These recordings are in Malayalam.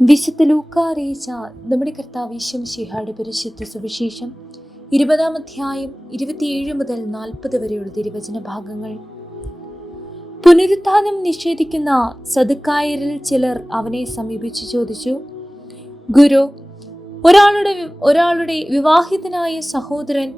വിശുദ്ധ ലൂക്ക അറിയിച്ച നമ്മുടെ കർത്താവ് ശിഹായുടെ പരിശുദ്ധ സുവിശേഷം ഇരുപതാം അധ്യായം ഇരുപത്തിയേഴ് മുതൽ നാൽപ്പത് വരെയുള്ള തിരുവചന ഭാഗങ്ങൾ. പുനരുത്ഥാനം നിഷേധിക്കുന്ന സതുക്കായരിൽ ചിലർ അവനെ സമീപിച്ചു ചോദിച്ചു ഗുരു ഒരാളുടെ ഒരാളുടെ വിവാഹിതനായ സഹോദരൻ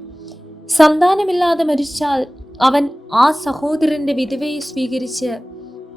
സന്താനമില്ലാതെ മരിച്ചാൽ അവൻ ആ സഹോദരന്റെ വിധവയെ സ്വീകരിച്ച്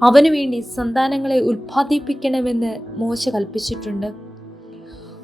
അവനു വേണ്ടി സന്താനങ്ങളെ ഉൽപ്പാദിപ്പിക്കണമെന്ന് മോശ കൽപ്പിച്ചിട്ടുണ്ട്.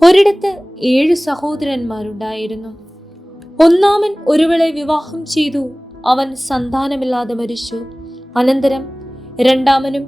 ഒരിടത്ത് ഏഴ് സഹോദരന്മാരുണ്ടായിരുന്നു. ഒന്നാമൻ ഒരുവളെ വിവാഹം ചെയ്തു. അവൻ സന്താനമില്ലാതെ മരിച്ചു. അനന്തരം രണ്ടാമനും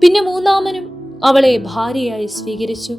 പിന്നെ മൂന്നാമനും അവളെ ഭാര്യയായി സ്വീകരിച്ചു.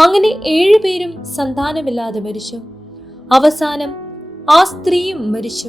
അങ്ങനെ ഏഴുപേരും സന്താനമില്ലാതെ മരിച്ചു. അവസാനം ആ സ്ത്രീയും മരിച്ചു.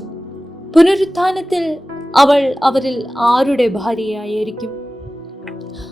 പുനരുത്ഥാനത്തിൽ അവൾ അവരിൽ ആരുടെ ഭാര്യയായിരിക്കും?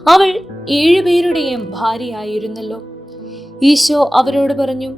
അവൾ ഏഴുപേരുടെയും ഭാര്യയായിരുന്നല്ലോ. ഈശോ അവരോട് പറഞ്ഞു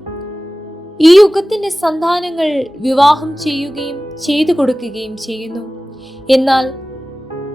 ഈ യുഗത്തിന്റെ സന്താനങ്ങൾ വിവാഹം ചെയ്യുകയും ചെയ്തു കൊടുക്കുകയും ചെയ്യുന്നു. എന്നാൽ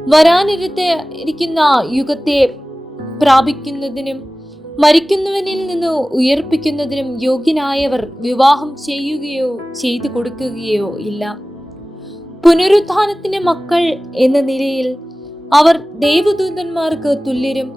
വരാനിരുത്ത ഇരിക്കുന്ന യുഗത്തെ പ്രാപിക്കുന്നതിനും മരിക്കുന്നവനിൽ നിന്ന് ഉയർപ്പിക്കുന്നതിനും യോഗ്യനായവർ വിവാഹം ചെയ്യുകയോ ചെയ്തു കൊടുക്കുകയോ ഇല്ല. പുനരുത്ഥാനത്തിന്റെ മക്കൾ എന്ന നിലയിൽ അവർ ദൈവദൂതന്മാർക്ക് തുല്യരും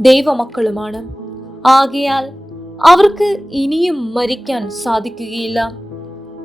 ദൈവമക്കളുമാണ്. ആകയാൽ അവർക്ക് ഇനിയും മരിക്കാൻ സാധിക്കുകയില്ല.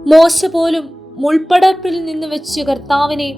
മോശ പോലും മുൾപ്പടപ്പിൽ നിന്ന് വെച്ച് കർത്താവിനെ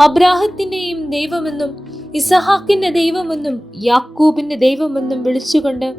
അബ്രാഹത്തിന്റെയും ദൈവമെന്നും ഇസഹാക്കിന്റെ ദൈവമെന്നും യാക്കൂബിന്റെ ദൈവമെന്നും വിളിച്ചുകൊണ്ട്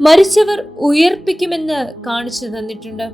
മരിച്ചവർ ഉയർപ്പിക്കുമെന്ന് കാണിച്ചു തന്നിട്ടുണ്ട്.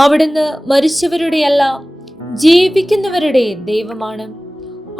അവിടുന്ന് മരിച്ചവരുടെയല്ല ജീവിക്കുന്നവരുടെ ദൈവമാണ്.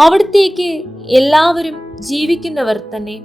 അവിടത്തേക്ക് എല്ലാവരും ജീവിക്കുന്നവർ തന്നെ.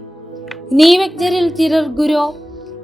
നിയമജ്ഞരിൽ ചിലർ ഗുരു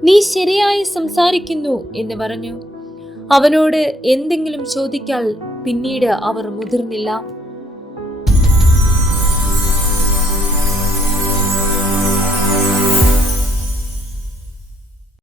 നീ ശരിയായി സംസാരിക്കുന്നു എന്ന് പറഞ്ഞു. അവനോട് എന്തെങ്കിലും ചോദിക്കാൽ പിന്നീട് അവർ മുതിർന്നില്ല.